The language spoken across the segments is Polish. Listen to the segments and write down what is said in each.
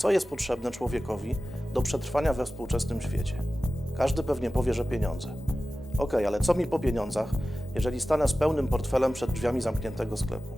Co jest potrzebne człowiekowi do przetrwania we współczesnym świecie? Każdy pewnie powie, że pieniądze. Ok, ale co mi po pieniądzach, jeżeli stanę z pełnym portfelem przed drzwiami zamkniętego sklepu?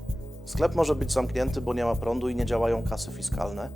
Sklep może być zamknięty, bo nie ma prądu i nie działają kasy fiskalne,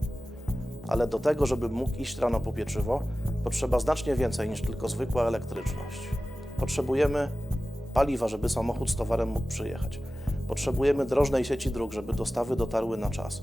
ale do tego, żeby mógł iść rano po pieczywo, potrzeba znacznie więcej niż tylko zwykła elektryczność. Potrzebujemy paliwa, żeby samochód z towarem mógł przyjechać. Potrzebujemy drożnej sieci dróg, żeby dostawy dotarły na czas.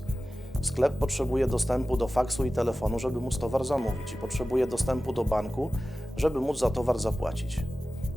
Sklep potrzebuje dostępu do faksu i telefonu, żeby móc towar zamówić, i potrzebuje dostępu do banku, żeby móc za towar zapłacić.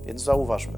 Więc zauważmy,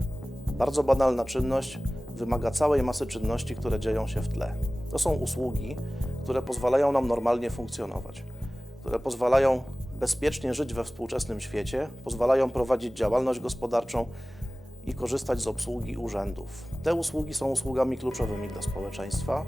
bardzo banalna czynność wymaga całej masy czynności, które dzieją się w tle. To są usługi, które pozwalają nam normalnie funkcjonować, które pozwalają bezpiecznie żyć we współczesnym świecie, pozwalają prowadzić działalność gospodarczą i korzystać z obsługi urzędów. Te usługi są usługami kluczowymi dla społeczeństwa,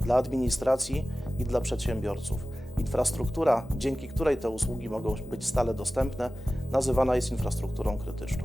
dla administracji i dla przedsiębiorców. Infrastruktura, dzięki której te usługi mogą być stale dostępne, nazywana jest infrastrukturą krytyczną.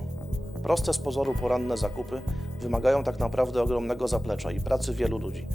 Proste z pozoru poranne zakupy wymagają tak naprawdę ogromnego zaplecza i pracy wielu ludzi.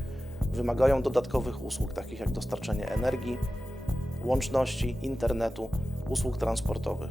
Wymagają dodatkowych usług, takich jak dostarczenie energii, łączności, internetu, usług transportowych.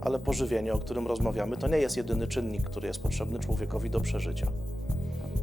Ale pożywienie, o którym rozmawiamy, to nie jest jedyny czynnik, który jest potrzebny człowiekowi do przeżycia.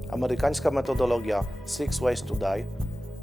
Amerykańska metodologia Six Ways to Die,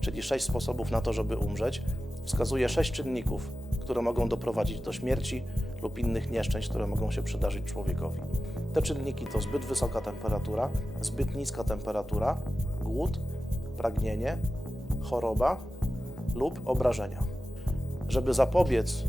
czyli sześć sposobów na to, żeby umrzeć, wskazuje sześć czynników, które mogą doprowadzić do śmierci lub innych nieszczęść, które mogą się przydarzyć człowiekowi. Te czynniki to zbyt wysoka temperatura, zbyt niska temperatura, głód, pragnienie, choroba lub obrażenia. Żeby zapobiec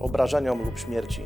obrażeniom lub śmierci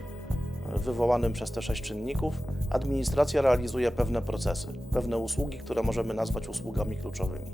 wywołanym przez te sześć czynników, administracja realizuje pewne procesy, pewne usługi, które możemy nazwać usługami kluczowymi.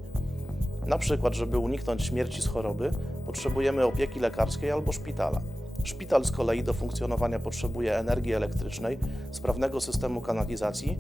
Na przykład, żeby uniknąć śmierci z choroby, potrzebujemy opieki lekarskiej albo szpitala. Szpital z kolei do funkcjonowania potrzebuje energii elektrycznej, sprawnego systemu kanalizacji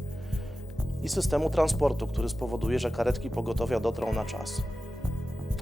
i systemu transportu, który spowoduje, że karetki pogotowia dotrą na czas.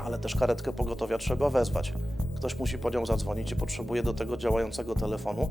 Ale też karetkę pogotowia trzeba wezwać. Ktoś musi po nią zadzwonić i potrzebuje do tego działającego telefonu.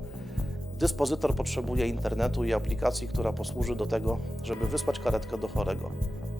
Dyspozytor potrzebuje internetu i aplikacji, która posłuży do tego, żeby wysłać karetkę do chorego.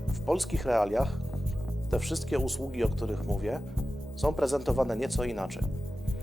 W polskich realiach te wszystkie usługi, o których mówię, są prezentowane nieco inaczej.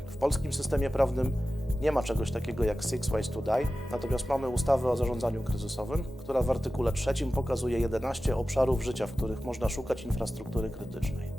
W polskim systemie prawnym nie ma czegoś takiego jak Six Ways to Die, natomiast mamy ustawę o zarządzaniu kryzysowym, która w artykule trzecim pokazuje 11 obszarów życia, w których można szukać infrastruktury krytycznej.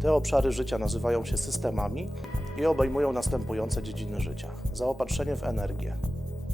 Te obszary życia nazywają się systemami i obejmują następujące dziedziny życia: zaopatrzenie w energię,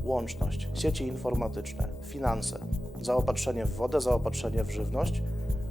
łączność, sieci informatyczne, finanse, zaopatrzenie w wodę, zaopatrzenie w żywność,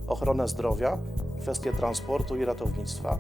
ochronę zdrowia, kwestie transportu i ratownictwa,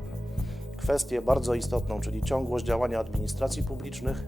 kwestię bardzo istotną, czyli ciągłość działania administracji publicznych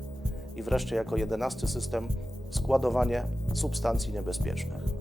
i wreszcie jako jedenasty system składowanie substancji niebezpiecznych.